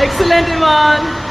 Excellent, Iman.